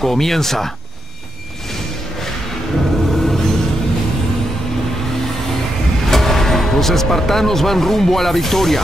Comienza. Los espartanos van rumbo a la victoria.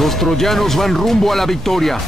Los troyanos van rumbo a la victoria.